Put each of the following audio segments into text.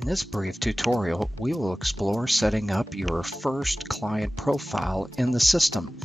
In this brief tutorial, we will explore setting up your first client profile in the system.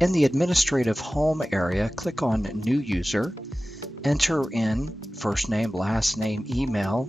In the administrative home area, click on New User, enter in first name, last name, email,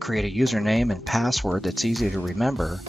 create a username and password that's easy to remember,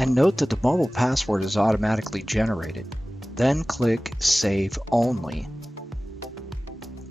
and note that the mobile password is automatically generated. Then click Save Only.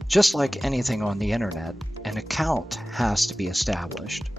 Just like anything on the internet, an account has to be established.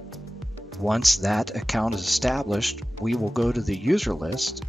Once that account is established, we will go to the user list,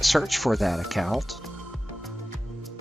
search for that account,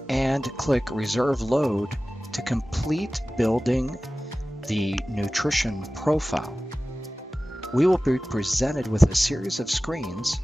and click Reserve Load to complete building the nutrition profile. We will be presented with a series of screens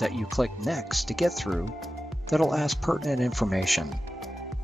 that you click Next to get through that'll ask pertinent information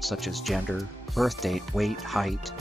such as gender, birth date, weight, height,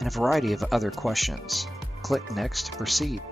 and a variety of other questions. Click Next to proceed.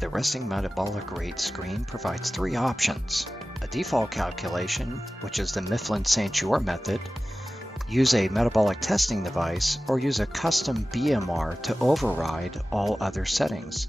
The resting metabolic rate screen provides three options. A default calculation, which is the Mifflin St. Jeor method, use a metabolic testing device, or use a custom BMR to override all other settings.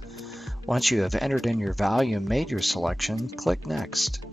Once you have entered in your value and made your selection, click Next.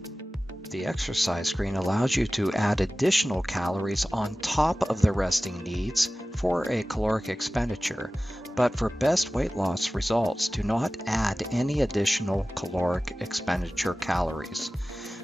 The exercise screen allows you to add additional calories on top of the resting needs for a caloric expenditure, but for best weight loss results, do not add any additional caloric expenditure calories.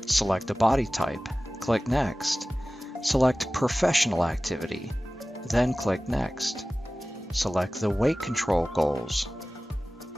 Select a body type, click Next. Select Professional Activity, then click Next. Select the weight control goals.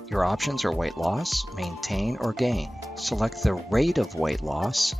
Your options are weight loss, maintain, or gain. Select the rate of weight loss,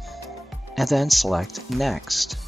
and then select Next.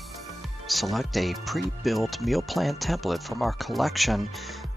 Select a pre-built meal plan template from our collection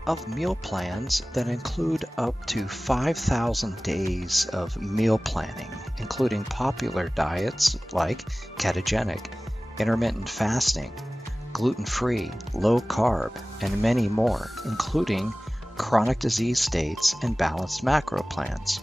of meal plans that include up to 5,000 days of meal planning, including popular diets like ketogenic, intermittent fasting, gluten-free, low carb, and many more, including chronic disease states and balanced macro plans.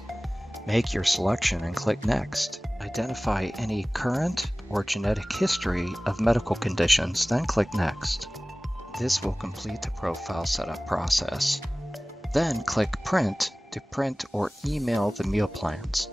Make your selection and click Next. Identify any current or genetic history of medical conditions, then click Next. This will complete the profile setup process. Then click Print to print or email the meal plans.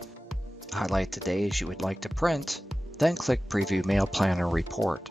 Highlight the days you would like to print, then click Preview Meal Planner Report.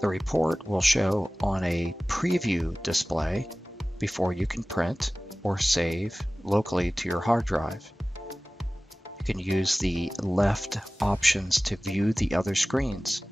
The report will show on a preview display before you can print or save locally to your hard drive can use the left options to view the other screens.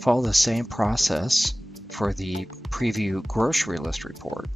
Follow the same process for the preview grocery list report.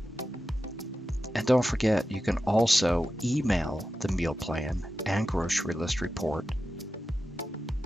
And don't forget, you can also email the meal plan and grocery list report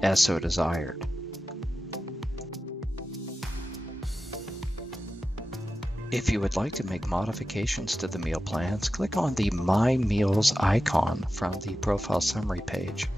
as so desired. If you would like to make modifications to the meal plans, click on the My Meals icon from the profile summary page.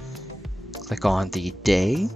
Click on the day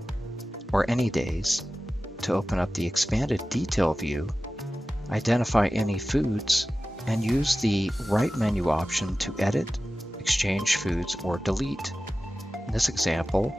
or any days to open up the expanded detail view, identify any foods, and use the right menu option to edit, exchange foods, or delete. In this example,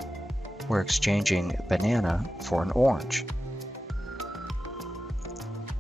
we're exchanging banana for an orange.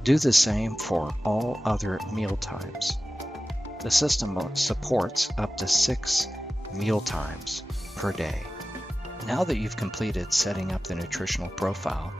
Do the same for all other meal times. The system supports up to six meal times per day. Now that you've completed setting up the nutritional profile,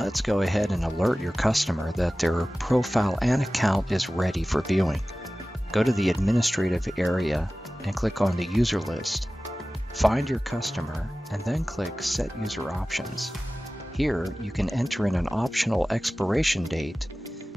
let's go ahead and alert your customer that their profile and account is ready for viewing. Go to the administrative area and click on the user list. Find your customer and then click Set User Options. Here, you can enter in an optional expiration date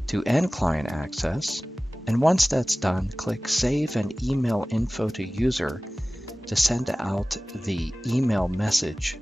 to end client access, and once that's done, click Save and Email Info to User to send out the email message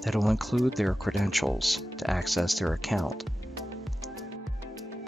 that will include their credentials to access their account.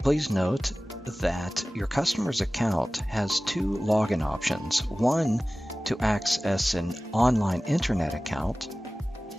Please note that your customer's account has two login options. One to access an online internet account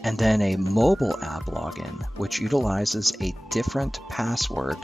and then a mobile app login, which utilizes a different password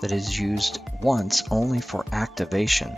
that is used once only for activation.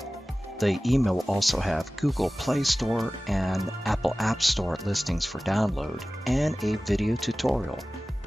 The email will also have Google Play Store and Apple App Store listings for download and a video tutorial.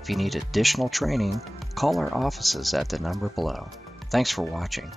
If you need additional training, call our offices at the number below. Thanks for watching.